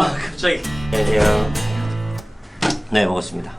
갑자기. 안녕하세요. 네, 먹었습니다.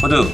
호두.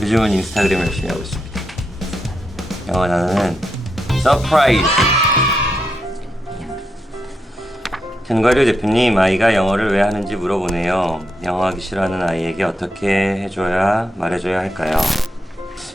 요즘은 인스타그램 열심히 하고 있습니다. 영어 단어는 서프라이즈. 견과류 대표님, 아이가 영어를 왜 하는지 물어보네요. 영어 하기 싫어하는 아이에게 어떻게 해줘야, 말해줘야 할까요?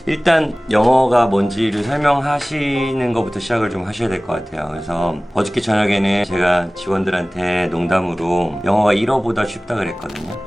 일단 영어가 뭔지를 설명하시는 것부터 시작을 좀 하셔야 될 것 같아요. 그래서 어저께 저녁에는 제가 직원들한테 농담으로 영어가 1어보다 쉽다 그랬거든요.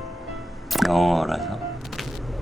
영어라서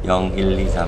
0, 1, 2, 3.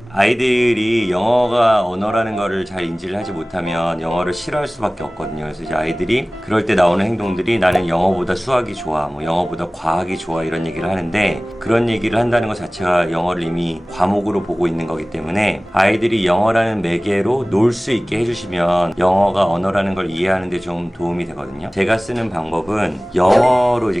아이들이 영어가 언어라는 거를 잘 인지를 하지 못하면 영어를 싫어할 수밖에 없거든요. 그래서 이제 아이들이 그럴 때 나오는 행동들이 나는 영어보다 수학이 좋아, 뭐 영어보다 과학이 좋아 이런 얘기를 하는데 그런 얘기를 한다는 것 자체가 영어를 이미 과목으로 보고 있는 거기 때문에 아이들이 영어라는 매개로 놀 수 있게 해주시면 영어가 언어라는 걸 이해하는데 좀 도움이 되거든요. 제가 쓰는 방법은 영어로 이제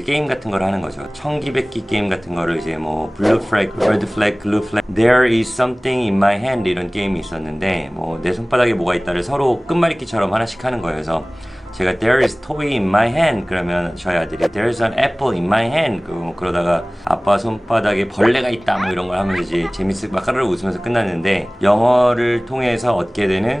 게임 같은 걸 하는 거죠. 청기백기 게임 같은 거를 이제 뭐 blue flag, red flag, blue flag, there is something in my hand 이런 게임이 있었는데 뭐 내 손바닥에 뭐가 있다를 서로 끝말잇기처럼 하나씩 하는 거예요. 그래서 제가 there is toy in my hand 그러면 저희 아들이 there is an apple in my hand 그뭐 그러다가 아빠 손바닥에 벌레가 있다 뭐 이런 걸 하면 이제 재밌을 막 하루를 웃으면서 끝났는데 영어를 통해서 얻게 되는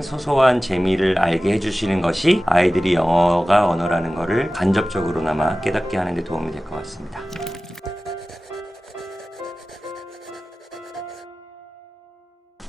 소소한 재미를 알게 해주시는 것이 아이들이 영어가 언어라는 거를 간접적으로나마 깨닫게 하는 데 도움이 될 것 같습니다.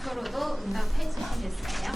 앞으로도 응답해 주시겠어요?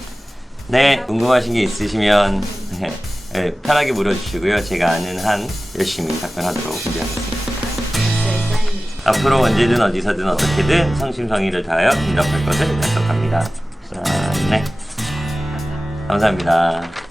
네, 궁금하신 게 있으시면 네, 네, 편하게 물어주시고요. 제가 아는 한 열심히 답변하도록 준비하겠습니다. 앞으로 언제든 어디서든 어떻게든 성심성의를 다하여 응답할 것을 약속합니다. 아, 네, 감사합니다.